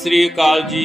ਸਤਿ ਸ੍ਰੀ ਅਕਾਲ ਜੀ।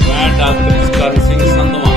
ਮੈਂ ਡਾਕਟਰ ਜਸਕਰਨ ਸਿੰਘ ਸੰਧਵਾ।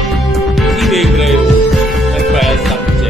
ਤੁਸੀਂ ਦੇਖ ਰਹੇ ਹੋ ਨਿਰਭੈ ਸੱਚ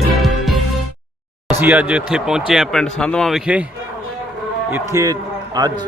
ਅਸੀਂ ਅੱਜ ਇੱਥੇ ਪਹੁੰਚੇ ਹਾਂ ਪਿੰਡ ਸੰਧਵਾ ਵਿਖੇ। ਇੱਥੇ ਅੱਜ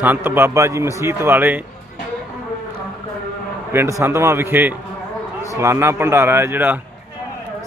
ਸੰਤ ਬਾਬਾ ਜੀ ਮਸੀਤ ਵਾਲੇ ਪਿੰਡ ਸੰਧਵਾ ਵਿਖੇ ਸਲਾਨਾ ਭੰਡਾਰਾ ਹੈ ਜਿਹੜਾ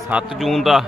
7 ਜੂਨ ਦਾ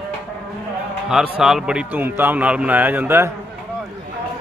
ਹਰ ਸਾਲ ਬੜੀ ਧੂਮਧਾਮ ਨਾਲ ਮਨਾਇਆ ਜਾਂਦਾ ਹੈ।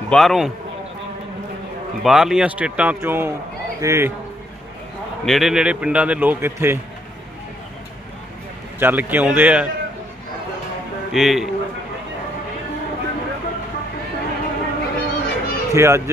ਬਾਹਰੋਂ ਬਾਹਰਲੀਆਂ ਸਟੇਟਾਂ ਚੋਂ ਤੇ ਨੇੜੇ ਨੇੜੇ ਪਿੰਡਾਂ ਦੇ ਲੋਕ ਇੱਥੇ ਚੱਲ ਕੇ ਆਉਂਦੇ ਆ ਤੇ ਇੱਥੇ ਅੱਜ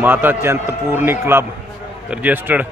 ਮਾਤਾ ਚੰਤਪੂਰਨੀ ਕਲੱਬ ਰਜਿਸਟਰਡ।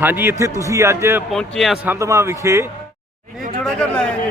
ਹਾਂਜੀ ਇੱਥੇ ਤੁਸੀਂ ਅੱਜ ਪਹੁੰਚੇ ਆ ਸੰਧਵਾ ਵਿਖੇ। ਇਹ ਜੋੜਾ ਕਰ ਲਾਇਆ ਜੀ।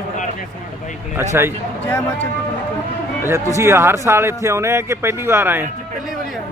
ਅੱਛਾ ਜੀ। ਜੈ ਮਾਂ ਚਿੰਤਪੁਰਨੀ ਅੱਛਾ ਤੁਸੀਂ ਹਰ ਸਾਲ ਇੱਥੇ ਆਉਨੇ ਆ ਕਿ ਪਹਿਲੀ ਵਾਰ ਆਏ ਆ? ਪਹਿਲੀ ਵਾਰੀ ਆਏ।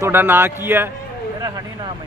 ਤੁਹਾਡਾ ਨਾਂ ਕੀ ਹੈ? ਮੇਰਾ ਹਣੀ ਨਾਮ ਹੈ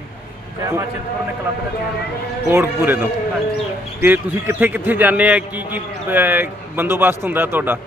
ਜੈ। ਮਾਂ ਚਿੰਤਪੁਰਨੀ ਕਲੱਬ ਦਾ ਚੇਅਰਮੈਨ ਕੋਟਪੂਰੇ ਤੋਂ। ਹਾਂਜੀ। ਤੇ ਤੁਸੀਂ ਕਿੱਥੇ ਕਿੱਥੇ ਜਾਂਦੇ ਆ? ਕੀ ਕੀ ਅਹ, ਬੰਦੋਬਸਤ ਹੁੰਦਾ ਤੁਹਾਡਾ?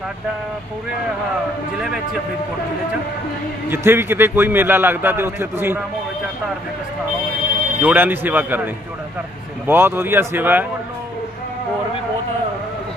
ਸਾਡਾ ਪੂਰੇ ਆਹ ਜ਼ਿਲ੍ਹੇ ਵਿੱਚ ਹੀ ਆ, ਫਰੀਦਕੋਟ ਜ਼ਿਲ੍ਹੇ ਚ। ਜਿੱਥੇ ਵੀ ਕਿਤੇ ਕੋਈ ਮੇਲਾ ਲੱਗਦਾ ਤੇ ਉੱਥੇ ਤੁਸੀਂ ਪ੍ਰੋਗਰਾਮ ਹੋਵੇ ਜਾਂ ਧਾਰਮਿਕ ਸਥਾਨ ਹੋਵੇ। ਜੋੜਿਆਂ ਦੀ ਸੇਵਾ ਕਰਦੇ। ਜੋੜਾ ਸੇਵਾ। ਬਹੁਤ ਵਧੀਆ ਸੇਵਾ ਹੈ। ਵੱਲੋਂ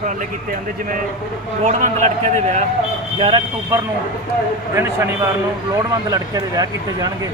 ਉਪਰਾਲੇ ਕੀਤੇ ਜਾਂਦੇ, ਜਿਵੇਂ ਲੋੜਵੰਦ ਲੜਕੇ ਦੇ ਵਿਆਹ 11 ਅਕਤੂਬਰ ਨੂੰ, ਦਿਨ ਸ਼ਨੀਵਾਰ ਨੂੰ ਲੋੜਵੰਦ ਲੜਕੇ ਦੇ ਵਿਆਹ ਕੀਤੇ ਜਾਣਗੇ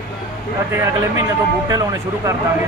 ਅਤੇ ਅਗਲੇ ਮਹੀਨੇ ਤੋਂ ਬੂਟੇ ਲਾਉਣੇ ਸ਼ੁਰੂ ਕਰ ਦਾਂਗੇ।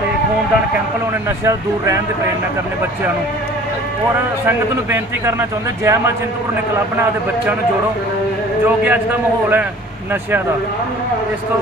ਤੇ ਖੂਨਦਾਨ ਕੈਂਪ ਲਾਉਣੇ, ਨਸ਼ਾ ਦੂਰ ਰਹਿਣ ਦੀ ਪ੍ਰੇਰਨਾ ਕਰਨੇ ਬੱਚਿਆਂ ਨੂੰ। ਔਰ ਸੰਗਤ ਨੂੰ ਬੇਨਤੀ ਕਰਨਾ ਚਾਹੁੰਦੇ, ਜੈ ਮਾਂ ਚਿੰਤਪੁਰਨੀ ਕਲੱਬ ਨਾਲ ਦੇ ਬੱਚਿਆਂ ਨੂੰ ਜੋੜੋ, ਜੋ ਕਿ ਅੱਜ ਦਾ ਮਾਹੌਲ ਹੈ ਨਸ਼ਿਆਂ ਦਾ। ਇਸ ਤੋਂ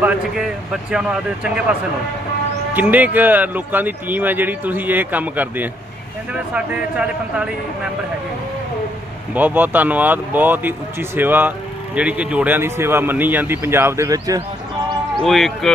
ਬਚ ਕੇ ਬੱਚਿਆਂ ਨੂੰ ਆਪਦੇ ਚੰਗੇ ਪਾਸੇ ਲਾਓ। ਕਿੰਨੇ ਕ ਲੋਕਾਂ ਦੀ ਟੀਮ ਹੈ ਜਿਹੜੀ ਤੁਸੀਂ ਇਹ ਕੰਮ ਕਰਦੇ ਆ? ਇਹਦੇ ਵਿੱਚ ਸਾਡੇ 40 45 ਮੈਂਬਰ ਹੈਗੇ। ਬਹੁਤ ਬਹੁਤ ਧੰਨਵਾਦ ਬਹੁਤ ਹੀ ਉੱਚੀ ਸੇਵਾ ਜਿਹੜੀ ਕਿ ਜੋੜਿਆਂ ਦੀ ਸੇਵਾ ਮੰਨੀ ਜਾਂਦੀ ਪੰਜਾਬ ਦੇ ਵਿੱਚ। ਉਹ ਇੱਕ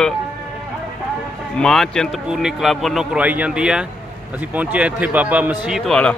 ਮਾਂ ਚਿੰਤਪੂਰਨੀ ਕਲੱਬ ਵੱਲੋਂ ਕਰਵਾਈ ਜਾਂਦੀ ਹੈ। ਅਸੀਂ ਪਹੁੰਚੇ ਇੱਥੇ ਬਾਬਾ ਮਸੀਤ ਵਾਲਾ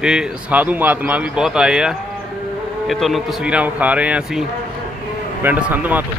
ਤੇ ਸਾਧੂ ਮਹਾਤਮਾ ਵੀ ਬਹੁਤ ਆਏ ਆ। ਇਹ ਤੁਹਾਨੂੰ ਤਸਵੀਰਾਂ ਵਿਖਾ ਰਹੇ ਹਾਂ ਅਸੀਂ ਪਿੰਡ ਸੰਧਵਾ ਤੋਂ।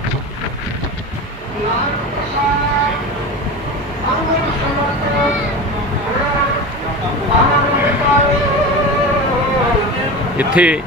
ਇੱਥੇ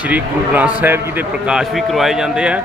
ਸ੍ਰੀ ਗੁਰੂ ਗ੍ਰੰਥ ਸਾਹਿਬ ਜੀ ਦੇ ਪ੍ਰਕਾਸ਼ ਵੀ ਕਰਵਾਏ ਜਾਂਦੇ ਆ।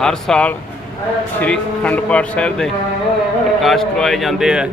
ਹਰ ਸਾਲ ਸ੍ਰੀ ਅਖੰਡ ਪਾਠ ਸਾਹਿਬ ਦੇ ਪ੍ਰਕਾਸ਼ ਕਰਵਾਏ ਜਾਂਦੇ ਆ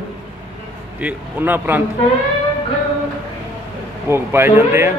ਤੇ ਉਹਨਾਂ ਉਪਰੰਤ ਭੋਗ ਪਾਏ ਜਾਂਦੇ ਆ।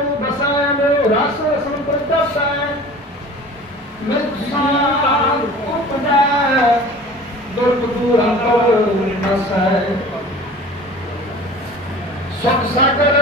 ਸਤ ਸਾਗਰ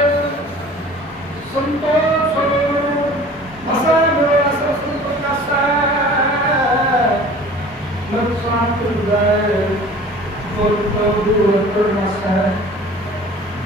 ਸੰਤੋਖ ਮਸਾ ਮੇਰਾ ਸਸਤ ਕਸਾ ਨੁਕਸਾਨ ਕੁਰਦਾ ਗੁਰ ਪ੍ਰਭੂ ਕਰਮਸਾ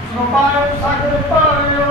ਸਪਾਇ ਸਾਗਰ ਪਾਇਓ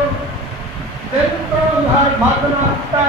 ਦਿਨ ਤੋਂ ਹਰ ਮਗ ਨਹਤਾ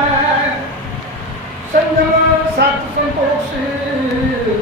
ਸੰਜਮ ਸਤ ਸੰਤੋਖ ਸੀ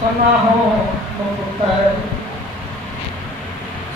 ਸਨਾਹੋ ਮੁਕਤਾ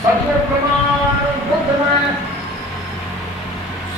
ਸਤਿ ਪ੍ਰਮਾਣ ਬੁੱਧ ਮੈਂ।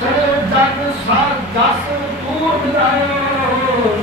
ਸਰੇ ਜਗ ਸਾਰ ਜਸ ਤੂਰ ਬਿਦਾਇਓ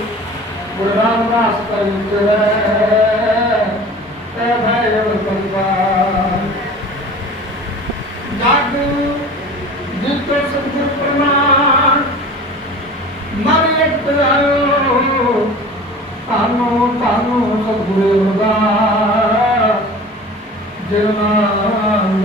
ਗੁਰੂ ਰਾਮਦਾਸ ਕਰੀ ਚਲੇ ਤੇ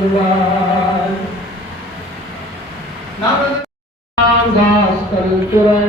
ਜਨਾੰਦਵਾਰ ਨਾਮਦਾਸ ਕਰ ਤੁਰੈ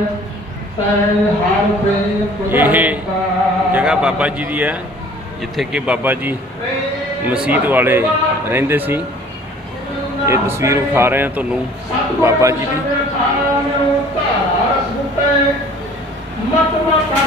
ਤੈ ਹਰ ਪ੍ਰੇਮ ਇਹ ਜਗ੍ਹਾ ਬਾਬਾ ਜੀ ਦੀ ਹੈ ਜਿੱਥੇ ਕਿ ਬਾਬਾ ਜੀ ਮਸੀਤ ਵਾਲੇ ਰਹਿੰਦੇ ਸੀ। ਇਹ ਤਸਵੀਰ ਵਿਖਾ ਰਹੇ ਹਾਂ ਤੁਹਾਨੂੰ ਬਾਬਾ ਜੀ ਦੀ। ਮਤ ਮਾਤਾ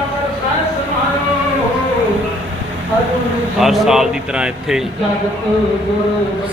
ਕਰ ਸਹਿ ਸਮਾਇਓ ਹਰ ਸਾਲ ਦੀ ਤਰ੍ਹਾਂ ਇੱਥੇ ਜਗਤ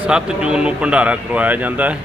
7 ਜੂਨ ਨੂੰ ਭੰਡਾਰਾ ਕਰਵਾਇਆ ਜਾਂਦਾ ਹੈ,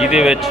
ਜਿਹਦੇ ਵਿੱਚ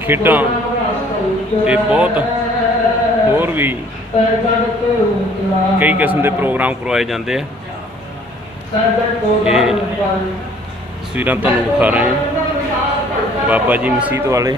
ਖੇਡਾਂ ਤੇ ਬਹੁਤ ਹੋਰ ਵੀ ਕਈ ਕਿਸਮ ਦੇ ਪ੍ਰੋਗਰਾਮ ਕਰਵਾਏ ਜਾਂਦੇ ਆ। ਇਹ ਤਸਵੀਰਾਂ ਤੁਹਾਨੂੰ ਵਿਖਾ ਰਹੇ ਹਾਂ। ਬਾਬਾ ਜੀ ਮਸੀਤ ਵਾਲੇ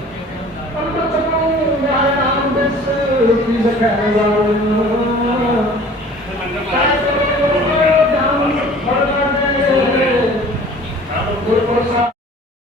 ਗੁਰਪ੍ਰਸਾਦ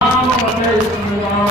ਨਾਮ ਵੰਡੇ ਸੁਨਾਮ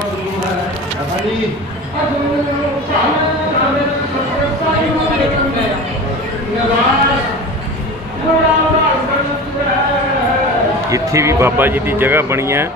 ਵੀ ਬਾਬਾ ਜੀ ਦੀ ਜਗ੍ਹਾ ਬਣੀ ਹੈ।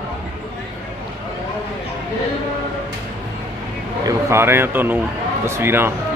ਇਹ ਵਿਖਾ ਰਹੇ ਆ ਤੁਹਾਨੂੰ ਤਸਵੀਰਾਂ।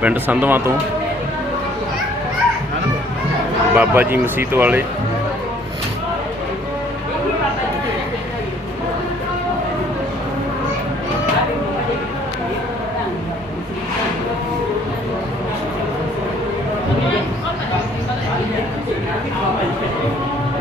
ਪਿੰਡ ਸੰਧਵਾ ਤੋਂ। ਬਾਬਾ ਜੀ ਮਸੀਤ ਵਾਲੇ।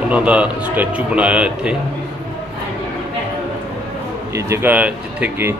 ਉਹਨਾਂ ਦਾ ਸਟੈਚੂ ਬਣਾਇਆ ਇੱਥੇ। ਇਹ ਜਗ੍ਹਾ ਹੈ ਜਿੱਥੇ ਕਿ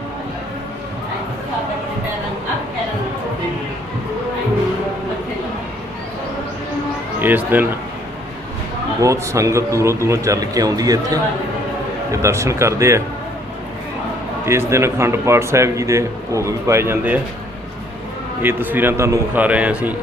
ਇਸ ਦਿਨ ਬਹੁਤ ਸੰਗਤ ਦੂਰੋਂ ਦੂਰੋਂ ਚੱਲ ਕੇ ਆਉਂਦੀ ਹੈ ਇੱਥੇ ਤੇ ਦਰਸ਼ਨ ਕਰਦੇ ਆ। ਤੇ ਇਸ ਦਿਨ ਅਖੰਡ ਪਾਠ ਸਾਹਿਬ ਜੀ ਦੇ ਭੋਗ ਵੀ ਪਾਏ ਜਾਂਦੇ ਆ। ਇਹ ਤਸਵੀਰਾਂ ਤੁਹਾਨੂੰ ਵਿਖਾ ਰਹੇ ਹਾਂ ਅਸੀਂ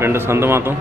ਪਿੰਡ ਸੰਧਵਾ ਤੋਂ।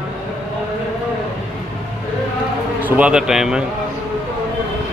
ਸਵੇਰ ਦਾ ਟਾਈਮ ਹੈ।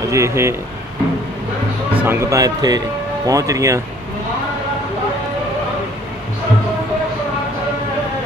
ਅਜੇ ਇਹ ਸੰਗਤਾਂ ਇੱਥੇ ਪਹੁੰਚ ਰਹੀਆਂ।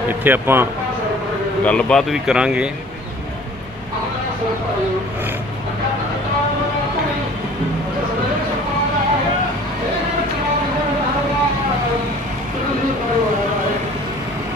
ਇੱਥੇ ਆਪਾਂ ਗੱਲਬਾਤ ਵੀ ਕਰਾਂਗੇ।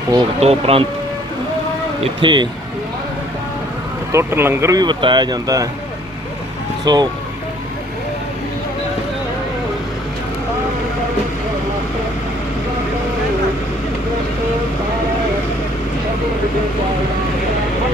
ਭੋਗ ਤੋਂ ਉਪਰੰਤ ਇੱਥੇ ਟੁੱਟ ਲੰਗਰ ਵੀ ਵਰਤਾਇਆ ਜਾਂਦਾ ਹੈ। ਸੋ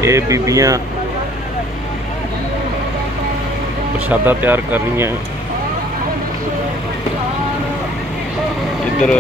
ਇਹ ਬੀਬੀਆਂ ਪ੍ਰਸ਼ਾਦਾ ਤਿਆਰ ਕਰ ਰਹੀਆਂ। ਇੱਧਰ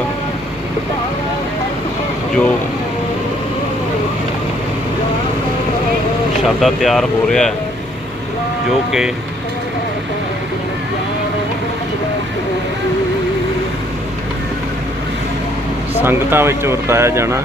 ਜੋ ਪ੍ਰਸ਼ਾਦਾ ਤਿਆਰ ਹੋ ਰਿਹਾ ਹੈ, ਜੋ ਕਿ ਸੰਗਤਾਂ ਵਿੱਚ ਵਰਤਾਇਆ ਜਾਣਾ।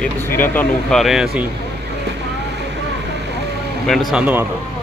ਇਹ ਤਸਵੀਰਾਂ ਤੁਹਾਨੂੰ ਵਿਖਾ ਰਹੇ ਹਾਂ ਅਸੀਂ ਪਿੰਡ ਸੰਧਵਾ ਤੋਂ।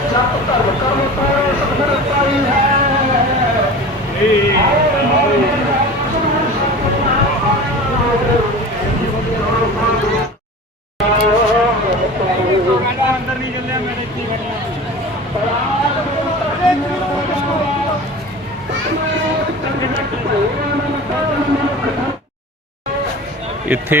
ਇੱਥੇ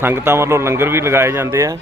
ਸੰਗਤਾਂ ਵੱਲੋਂ ਲੰਗਰ ਵੀ ਲਗਾਏ ਜਾਂਦੇ ਆ।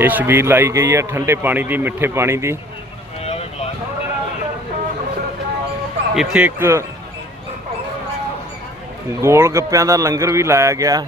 ਇਹ ਸ਼ਬੀਰ ਲਾਈ ਗਈ ਹੈ ਠੰਡੇ ਪਾਣੀ ਦੀ, ਮਿੱਠੇ ਪਾਣੀ ਦੀ। ਇੱਥੇ ਇੱਕ ਗੋਲ ਗੱਪਿਆਂ ਦਾ ਲੰਗਰ ਵੀ ਲਾਇਆ ਗਿਆ।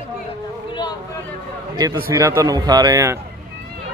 ਇਹ ਤਸਵੀਰਾਂ ਤੁਹਾਨੂੰ ਵਿਖਾ ਰਹੇ ਆ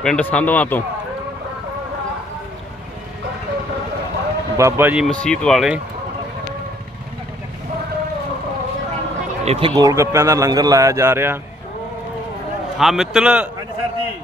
ਪਿੰਡ ਸੰਧਵਾ ਤੋਂ। ਬਾਬਾ ਜੀ ਮਸੀਤ ਵਾਲੇ। ਇੱਥੇ ਗੋਲ ਗੱਪਿਆਂ ਦਾ ਲੰਗਰ ਲਾਇਆ ਜਾ ਰਿਹਾ। ਹਾਂ ਮਿੱਤਲ। ਹਾਂਜੀ ਸਰ ਜੀ।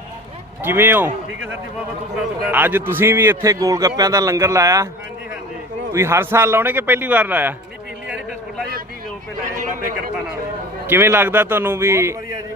ਕਿਵੇਂ ਹੋ? ਠੀਕ ਹੈ ਸਰ ਜੀ ਬਹੁਤ ਬਹੁਤ ਧੰਨਵਾਦ ਅੱਜ ਤੁਸੀਂ ਵੀ ਇੱਥੇ ਗੋਲ ਗੱਪਿਆਂ ਦਾ ਲੰਗਰ ਲਾਇਆ। ਹਾਂਜੀ ਹਾਂਜੀ। ਤੁਸੀਂ ਹਰ ਸਾਲ ਲਾਉਣੇ ਕਿ ਪਹਿਲੀ ਵਾਰ ਲਾਇਆ? ਨਹੀਂ ਪਿਛਲੀ ਵਾਰੀ ਬਿਸਕੁਟ ਲਾਈ ਅੱਧੀ ਗੋਲ ਪੇ ਲਾਏ ਬਾਬੇ ਕਿਰਪਾ ਨਾਲ। ਕਿਵੇਂ ਲੱਗਦਾ ਤੁਹਾਨੂੰ ਵੀ ਵਧੀਆ ਜੀ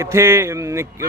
ਇੱਥੇ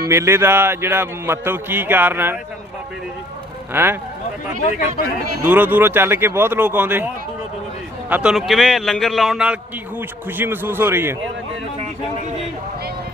ਮੇਲੇ ਦਾ ਜਿਹੜਾ ਮਹੱਤਵ ਕੀ ਕਾਰਨ ਹੈ? ਸਾਨੂੰ ਬਾਬੇ ਦੀ ਜੀ। ਹੈ? ਦੂਰੋਂ ਦੂਰੋਂ ਚੱਲ ਕੇ ਬਹੁਤ ਲੋਕ ਆਉਂਦੇ। ਬਹੁਤ ਦੂਰੋਂ ਦੂਰੋਂ ਜੀ। ਆ ਤੁਹਾਨੂੰ ਕਿਵੇਂ ਲੰਗਰ ਲਾਉਣ ਨਾਲ ਕੀ ਖੁਸ਼- ਖੁਸ਼ੀ ਮਹਿਸੂਸ ਹੋ ਰਹੀ ਹੈ?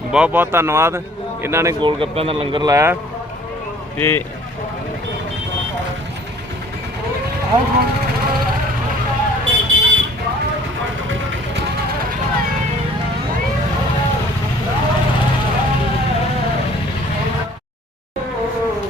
ਬਹੁਤ ਬਹੁਤ ਧੰਨਵਾਦ। ਇਹਨਾਂ ਨੇ ਗੋਲ ਗੱਪਿਆਂ ਦਾ ਲੰਗਰ ਲਾਇਆ। ਤੇ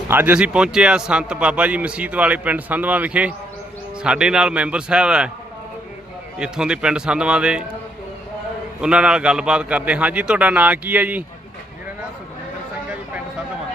ਅੱਜ ਅਸੀਂ ਪਹੁੰਚੇ ਆ ਸੰਤ ਬਾਬਾ ਜੀ ਮਸੀਤ ਵਾਲੇ ਪਿੰਡ ਸੰਧਵਾ ਵਿਖੇ। ਸਾਡੇ ਨਾਲ ਮੈਂਬਰ ਸਾਹਿਬ ਹੈ। ਇੱਥੋਂ ਦੇ ਪਿੰਡ ਸੰਧਵਾ ਦੇ। ਉਹਨਾਂ ਨਾਲ ਗੱਲਬਾਤ ਕਰਦੇ ਹਾਂ। ਜੀ ਤੁਹਾਡਾ ਨਾਂ ਕੀ ਹੈ ਜੀ? ਮੇਰਾ ਨਾਮ ਸਿੰਘ ਹੈ ਜੀ ਪਿੰਡ ਸੰਧਵਾ।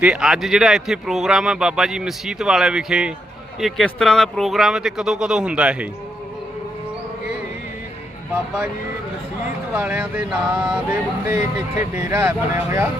ਤੇ ਅੱਜ ਜਿਹੜਾ ਇੱਥੇ ਪ੍ਰੋਗਰਾਮ ਹੈ ਬਾਬਾ ਜੀ ਮਸੀਤ ਵਾਲੇ ਵਿਖੇ ਇਹ ਕਿਸ ਤਰ੍ਹਾਂ ਦਾ ਪ੍ਰੋਗਰਾਮ ਹੈ ਤੇ ਕਦੋਂ ਕਦੋਂ ਹੁੰਦਾ ਇਹ? ਬਾਬਾ ਜੀ ਮਸੀਤ ਵਾਲਿਆਂ ਦੇ ਨਾਂ ਦੇ ਉੱਤੇ ਇੱਥੇ ਡੇਰਾ ਬਣਿਆ ਹੋਇਆ।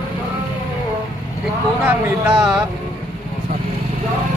ਇੱਕ ਉਹਦਾ ਮੇਲਾ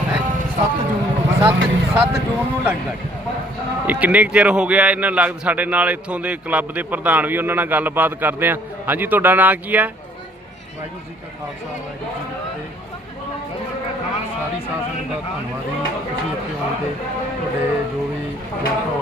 ਹੈਂ, 7 ਜੂਨ ਨੂੰ 7 7 ਜੂਨ ਨੂੰ ਲੱਗਦਾ। ਇਹ ਕਿੰਨੇ ਕੁ ਚਿਰ ਹੋ ਗਿਆ ਇਹਨਾਂ ਲੱਗਦਾ ਸਾਡੇ ਨਾਲ ਇੱਥੋਂ ਦੇ ਕਲੱਬ ਦੇ ਪ੍ਰਧਾਨ ਵੀ ਉਹਨਾਂ ਨਾਲ ਗੱਲਬਾਤ ਕਰਦੇ ਆ। ਹਾਂਜੀ ਤੁਹਾਡਾ ਨਾਂ ਕੀ ਹੈ? ਵਾਹਿਗੁਰੂ ਜੀ ਕਾ ਖਾਲਸਾ ਵਾਹਿਗੁਰੂ ਜੀ ਕੀ ਫਤਿਹ। ਸਾਰੀ ਸਾਧ ਸੰਗਤ ਦਾ ਧੰਨਵਾਦ ਜੀ। ਤੁਸੀਂ ਇੱਥੇ ਆਉਣ ਤੇ ਤੁਹਾਡੇ ਜੋ ਵੀ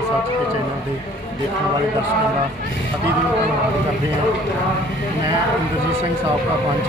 ਸੱਚ ਦੇ ਚੈਨਲ ਦੇ ਦੇਖਣ ਵਾਲੇ ਦਰਸ਼ਕਾਂ ਦਾ ਅਤੀ ਦਿਲੋਂ ਧੰਨਵਾਦ ਕਰਦੇ ਹਾਂ। ਮੈਂ ਇੰਦਰਜੀਤ ਸਿੰਘ ਸਾਬਕਾ ਪੰਚ,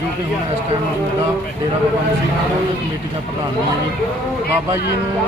ਜੋ ਕਿ ਹੁਣ ਇਸ ਟਾਈਮ ਮੌਜੂਦਾ ਡੇਰਾ ਬਾਬਾ ਮਸੀਹ ਖਾਲਸਾ ਕਮੇਟੀ ਦਾ ਪ੍ਰਧਾਨ ਵੀ ਹਾਂ ਬਾਬਾ ਜੀ ਨੂੰ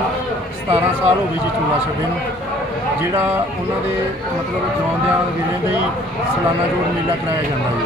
17 ਸਾਲ ਹੋ ਗਏ ਜੀ ਚੂਲਾ ਛੱਡੇ ਨੂੰ। ਜਿਹੜਾ ਉਹਨਾਂ ਦੇ ਮਤਲਬ ਜਿਉਂਦਿਆਂ ਵੇਲੇ ਦਾ ਹੀ ਸਾਲਾਨਾ ਜੋੜ ਮੇਲਾ ਕਰਾਇਆ ਜਾਂਦਾ ਜੀ।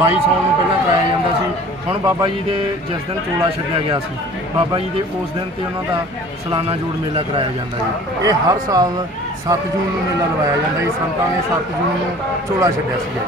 22 ਸਾਲ ਨੂੰ ਪਹਿਲਾਂ ਕਰਾਇਆ ਜਾਂਦਾ ਸੀ। ਹੁਣ ਬਾਬਾ ਜੀ ਦੇ ਜਿਸ ਦਿਨ ਚੋਲਾ ਛੱਡਿਆ ਗਿਆ ਸੀ ਬਾਬਾ ਜੀ ਦੇ ਉਸ ਦਿਨ ਤੇ ਉਹਨਾਂ ਦਾ ਸਾਲਾਨਾ ਜੋੜ ਮੇਲਾ ਕਰਾਇਆ ਜਾਂਦਾ ਜੀ। ਇਹ ਹਰ ਸਾਲ 7 ਜੂਨ ਨੂੰ ਮੇਲਾ ਲਵਾਇਆ ਜਾਂਦਾ ਜੀ। ਸੰਤਾਂ ਨੇ 7 ਜੂਨ ਨੂੰ ਚੋਲਾ ਛੱਡਿਆ ਸੀਗਾ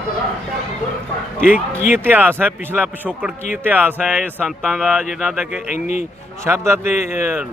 ਇਹ ਕੀ ਇਤਿਹਾਸ ਹੈ? ਪਿਛਲਾ ਪਿਛੋਕੜ ਕੀ ਇਤਿਹਾਸ ਹੈ? ਇਹ ਸੰਤਾਂ ਦਾ ਜਿਹਨਾਂ ਦਾ ਕਿ ਇੰਨੀ ਸ਼ਰਧਾ ਤੇ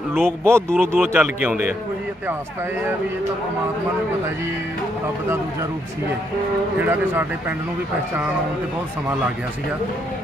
ਲੋਕ ਬਹੁਤ ਦੂਰੋਂ ਦੂਰੋਂ ਚੱਲ ਕੇ ਆਉਂਦੇ ਆ। ਇਤਿਹਾਸ ਤਾਂ ਇਹ ਹੈ ਵੀ ਇਹ ਤਾਂ ਪ੍ਰਮਾਤਮਾ ਨੂੰ ਪਤਾ ਜੀ ਇਹ ਰੱਬ ਦਾ ਦੂਜਾ ਰੂਪ ਸੀ ਇਹ। ਜਿਹੜਾ ਕਿ ਸਾਡੇ ਪਿੰਡ ਨੂੰ ਵੀ ਪਹਿਚਾਣ ਆਉਣ ਤੇ ਬਹੁਤ ਸਮਾਂ ਲੱਗ ਗਿਆ ਸੀਗਾ।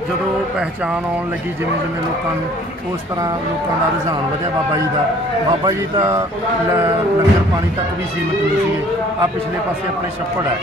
ਜਦੋਂ ਪਹਿਚਾਣ ਆਉਣ ਲੱਗੀ ਜਿਵੇਂ ਜਿਵੇਂ ਲੋਕਾਂ ਨੂੰ, ਉਸ ਤਰ੍ਹਾਂ ਲੋਕਾਂ ਦਾ ਰੁਝਾਨ ਵਧਿਆ ਬਾਬਾ ਜੀ ਦਾ। ਬਾਬਾ ਜੀ ਤਾਂ ਲੰਗਰ ਪਾਣੀ ਤੱਕ ਵੀ ਸੀਮਤ ਨਹੀਂ ਸੀਗੇ। ਆ ਪਿਛਲੇ ਪਾਸੇ ਆਪਣੇ ਛੱਪੜ ਹੈ।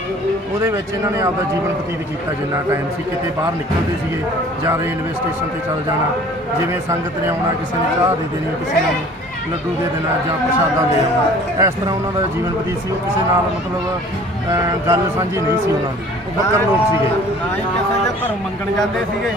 ਉਹਦੇ ਵਿੱਚ ਇਹਨਾਂ ਨੇ ਆਪਦਾ ਜੀਵਨ ਬਤੀਤ ਕੀਤਾ ਜਿੰਨਾ ਟਾਈਮ ਸੀ। ਕਿਤੇ ਬਾਹਰ ਨਿਕਲਦੇ ਸੀਗੇ ਜਾਂ ਰੇਲਵੇ ਸਟੇਸ਼ਨ ਤੇ ਚੱਲ ਜਾਣਾ। ਜਿਵੇਂ ਸੰਗਤ ਨੇ ਆਉਣਾ, ਕਿਸੇ ਨੇ ਚਾਹ ਦੇ ਦੇਣੀ, ਕਿਸੇ ਨੇ ਲੱਡੂ ਦੇ ਦੇਣਾ ਜਾਂ ਪ੍ਰਸ਼ਾਦਾ ਦੇ ਦੇਣਾ ਇਸ ਤਰ੍ਹਾਂ ਉਹਨਾਂ ਦਾ ਜੀਵਨ ਬਤੀਤ ਸੀ। ਉਹ ਕਿਸੇ ਨਾਲ ਮਤਲਬ ਗੱਲ ਸਾਂਝੀ ਨਹੀਂ ਸੀ ਉਹਨਾਂ ਦੀ। ਉਹ ਬੱਕਰ ਲੋਕ ਸੀਗੇ। ਨਾ ਹੀ ਕਿਸੇ ਦੇ ਘਰੋਂ ਮੰਗਣ ਜਾਂਦੇ ਸੀਗੇ।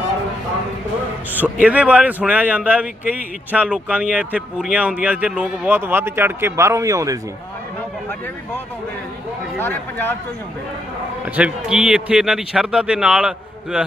ਸੋ ਇਹਦੇ ਬਾਰੇ ਸੁਣਿਆ ਜਾਂਦਾ ਵੀ ਕਈ ਇੱਛਾ ਲੋਕਾਂ ਦੀਆਂ ਇੱਥੇ ਪੂਰੀਆਂ ਹੁੰਦੀਆਂ ਸੀ ਤੇ ਲੋਕ ਬਹੁਤ ਵੱਧ ਚੜ ਕੇ ਬਾਹਰੋਂ ਵੀ ਆਉਂਦੇ ਸੀ। ਅਜੇ ਵੀ ਬਹੁਤ ਆਉਂਦੇ ਆ ਜੀ। ਸਾਰੇ ਪੰਜਾਬ ਚੋਂ ਹੀ ਆਉਂਦੇ ਆ। ਅੱਛਾ ਕੀ ਇੱਥੇ ਇਹਨਾਂ ਦੀ ਸ਼ਰਧਾ ਦੇ ਨਾਲ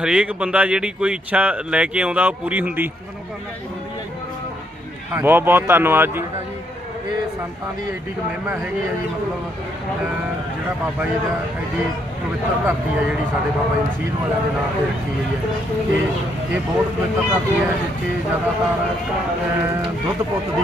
ਹਰੇਕ ਬੰਦਾ ਜਿਹੜੀ ਕੋਈ ਇੱਛਾ ਲੈ ਕੇ ਆਉਂਦਾ ਉਹ ਪੂਰੀ ਹੁੰਦੀ। ਬਹੁਤ ਬਹੁਤ ਧੰਨਵਾਦ ਜੀ। ਇਹ ਸੰਤਾਂ ਦੀ ਐਡੀ ਕੁ ਮਹਿਮਾ ਹੈਗੀ ਹੈ ਜੀ ਮਤਲਬ ਜਿਹੜਾ ਬਾਬਾ ਜੀ ਦਾ ਐਡੀ ਪਵਿੱਤਰ ਧਰਤੀ ਹੈ ਜਿਹੜੀ ਸਾਡੇ ਬਾਬਾ ਜੀ ਮਸੀਹ ਵਾਲਿਆਂ ਦੇ ਨਾਮ ਤੇ ਰੱਖੀ ਗਈ ਹੈ ਇਹ ਇਹ ਬਹੁਤ ਪਵਿੱਤਰ ਧਰਤੀ ਹੈ ਜਿੱਥੇ ਜ਼ਿਆਦਾਤਰ ਦੁੱਧ ਪੁੱਤ ਦੀ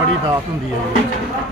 ਬੜੀ ਦਾਤ ਹੁੰਦੀ ਹੈ ਜੀ।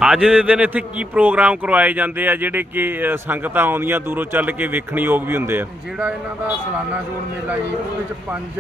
ਅੱਜ ਦੇ ਦਿਨ ਇੱਥੇ ਕੀ ਪ੍ਰੋਗਰਾਮ ਕਰਵਾਏ ਜਾਂਦੇ ਆ ਜਿਹੜੇ ਕਿ ਸੰਗਤਾਂ ਆਉਂਦੀਆਂ ਦੂਰੋਂ ਚੱਲ ਕੇ ਵੇਖਣ ਯੋਗ ਵੀ ਹੁੰਦੇ ਆ? ਜਿਹੜਾ ਇਹਨਾਂ ਦਾ ਸਾਲਾਨਾ ਜੋੜ ਮੇਲਾ ਜੀ ਉਹਦੇ ਚ ਪੰਜ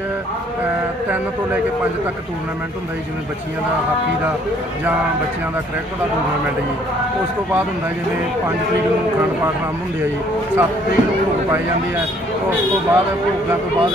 ਤਿੰਨ ਤੋਂ ਲੈ ਕੇ ਪੰਜ ਤੱਕ ਟੂਰਨਾਮੈਂਟ ਹੁੰਦਾ ਜੀ ਜਿਵੇਂ ਬੱਚੀਆਂ ਦਾ ਹਾਕੀ ਦਾ ਜਾਂ ਬੱਚਿਆਂ ਦਾ ਕ੍ਰਿਕਟ ਦਾ ਟੂਰਨਾਮੈਂਟ ਜੀ ਉਸ ਤੋਂ ਬਾਅਦ ਹੁੰਦਾ ਜਿਵੇਂ 5 ਤਰੀਕ ਨੂੰ ਅਖੰਡ ਪਾਠ ਆਰੰਭ ਹੁੰਦੇ ਆ ਜੀ 7 ਤਰੀਕ ਨੂੰ ਭੋਗ ਪਾਏ ਜਾਂਦੇ ਆ। ਉਸ ਤੋਂ ਬਾਅਦ ਭੋਗਾਂ ਤੋਂ ਬਾਅਦ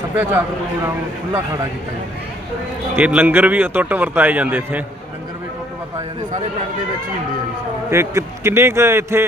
ਸੱਭਿਆਚਾਰਕ ਪ੍ਰੋਗਰਾਮ ਖੁੱਲਾ ਖੜਾ ਕੀਤਾ ਜੀ ਤੇ ਲੰਗਰ ਵੀ ਅਟੁੱਟ ਵਰਤਾਏ ਜਾਂਦੇ ਇੱਥੇ? ਲੰਗਰ ਵੀ ਟੁੱਟ ਵਰਤਾਏ ਜਾਂਦੇ ਸਾਰੇ ਪਿੰਡ ਦੇ ਵਿੱਚ ਹੀ ਹੁੰਦੇ ਆ ਜੀ ਤੇ ਕਿੰਨੇ ਕੁ ਇੱਥੇ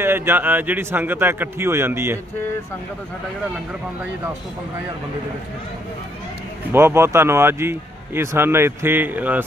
ਜਿਹੜੀ ਸੰਗਤ ਹੈ ਇਕੱਠੀ ਹੋ ਜਾਂਦੀ ਹੈ? ਇੱਥੇ ਸੰਗਤ ਸਾਡਾ ਜਿਹੜਾ ਲੰਗਰ ਬਣਦਾ ਜੀ 10 ਤੋਂ 15000 ਬੰਦੇ ਦੇ ਵਿੱਚ। ਬਹੁਤ ਬਹੁਤ ਧੰਨਵਾਦ ਜੀ। ਇਹ ਸਨ ਇੱਥੇ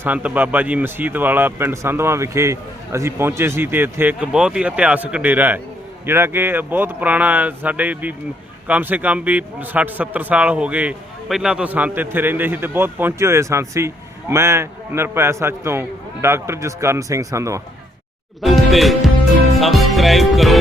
ਸੰਤ ਬਾਬਾ ਜੀ ਮਸੀਤ ਵਾਲਾ ਪਿੰਡ ਸੰਧਵਾ ਵਿਖੇ ਅਸੀਂ ਪਹੁੰਚੇ ਸੀ ਤੇ ਇੱਥੇ ਇੱਕ ਬਹੁਤ ਹੀ ਇਤਿਹਾਸਕ ਡੇਰਾ ਹੈ, ਜਿਹੜਾ ਕਿ ਬਹੁਤ ਪੁਰਾਣਾ ਸਾਡੇ ਵੀ ਕਮ ਸੇ ਕਮ ਵੀ 60 70 ਸਾਲ ਹੋ ਗਏ ਪਹਿਲਾਂ ਤੋਂ ਸੰਤ ਇੱਥੇ ਰਹਿੰਦੇ ਸੀ ਤੇ ਬਹੁਤ ਪਹੁੰਚੇ ਹੋਏ ਸੰਤ ਸੀ। ਮੈਂ ਨਿਰਪੈ ਸੱਚ ਤੋਂ ਡਾਕਟਰ ਜਸਕਰਨ ਸਿੰਘ ਸੰਧਵਾ। ਸਬਸਕ੍ਰਾਈਬ ਕਰੋ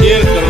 ਸ਼ੇਅਰ ਕਰੋ।